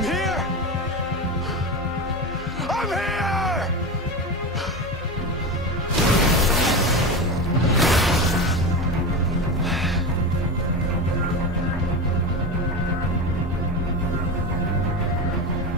I'm here! I'm here!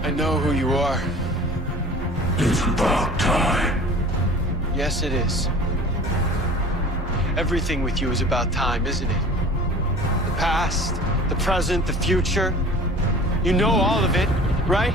I know who you are. It's about time. Yes, it is. Everything with you is about time, isn't it? The past, the present, the future. You know all of it, right?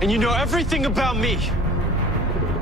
And you know everything about me.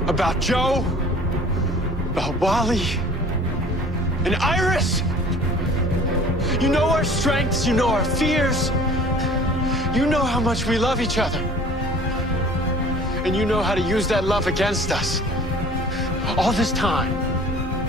About Joe, about Wally, and Iris. You know our strengths, you know our fears. You know how much we love each other. And you know how to use that love against us. All this time,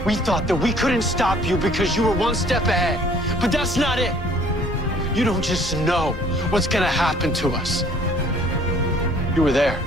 we thought that we couldn't stop you because you were one step ahead. But that's not it. You don't just know what's gonna happen to us. You were there.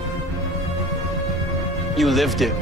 You lived it.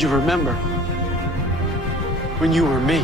You remember when you were me.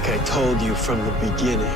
Like I told you from the beginning.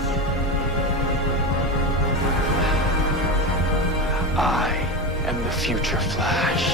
I am the future Flash.